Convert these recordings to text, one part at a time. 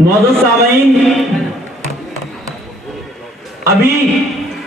मौजूद सामीन अभी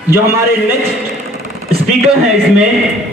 जो हमारे नेक्स्ट स्पीकर हैं इसमें,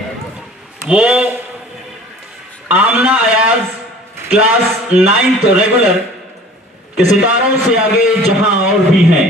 वो Aamna Ayaz class ninth regular के सितारों से आगे जहाँ और भी हैं।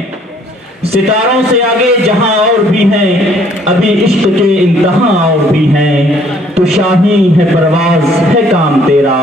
सितारों से आगे जहाँ और भी हैं, अभी इश्क के इंतहा और भी हैं। तो शाही है परवाज, है काम तेरा,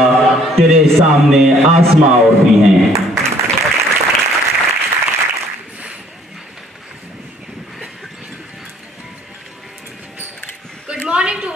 तेरे सामने आसमां और भी हैं।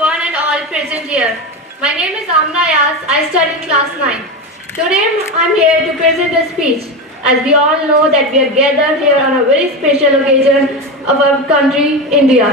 One and all present here. My name is Amna Ayaz. I study class 9. Today I'm here to present a speech. As we all know that we are gathered here on a very special occasion of our country, India.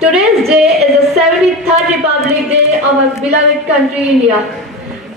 Today's day is the 73rd Republic Day of our beloved country, India.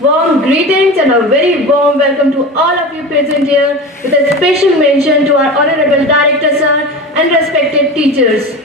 Warm greetings and a very warm welcome to all of you present here with a special mention to our Honorable Director Sir and respected teachers.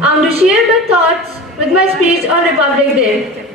I'm to share my thoughts with my speech on Republic Day.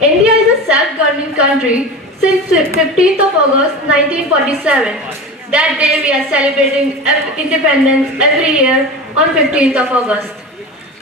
India is a self-governing country since 15th of August 1947. That day we are celebrating independence every year on 15th of August.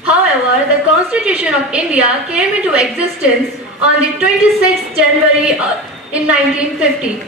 However, the Constitution of India came into existence on the 26th January uh, in 1950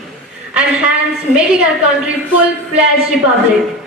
and hence making our country full-fledged republic.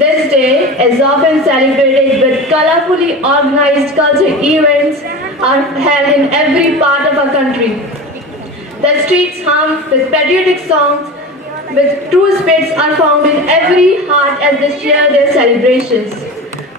This day is often celebrated with colorfully organized cultural events are held in every part of our country. The streets hum with patriotic songs, with true spirits are found in every heart as they share their celebrations.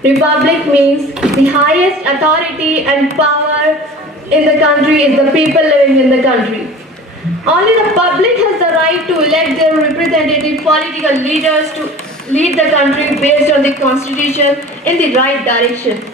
Republic means the highest authority and power in the country is the people living in the country. Only the public has the right to elect their representative political leaders to lead the country based on the constitution in the right direction.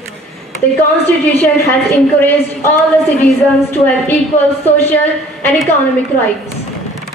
The constitution has encouraged all the citizens to have equal social and economic rights.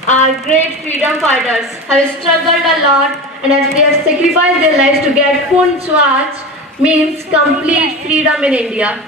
Our great freedom fighters have struggled a lot and as they have sacrificed their lives to get Purna Swaraj means complete freedom in India.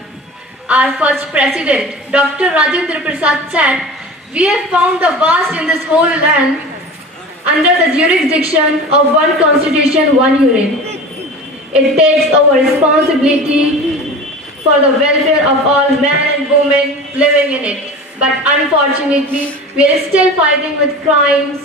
Our first president, Dr. Rajendra Prasad said, we have found the vast in this whole land under the jurisdiction of one constitution, one union. It takes our responsibility for the welfare of all men and women living in it. But unfortunately, we are still fighting with crimes,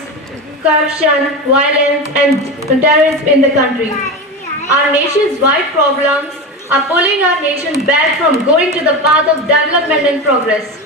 corruption, violence, and terrorism in the country. Our nation's wide problems are pulling our nation back from going to the path of development and progress.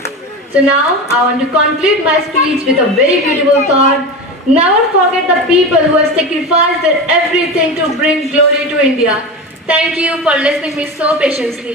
So now, I want to conclude my speech with a very beautiful thought. Never forget the people who have sacrificed their everything to bring glory to India. Thank you for listening me so patiently.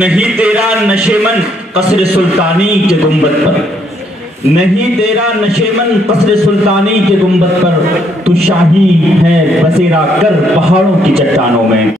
नहीं तेरा नशेमन कसर सुल्तानी के गुंबद पर नहीं तेरा नशेमन कसर सुल्तानी के गुंबद पर तू शाही है बसेरा कर पहाड़ों की चट्टानों में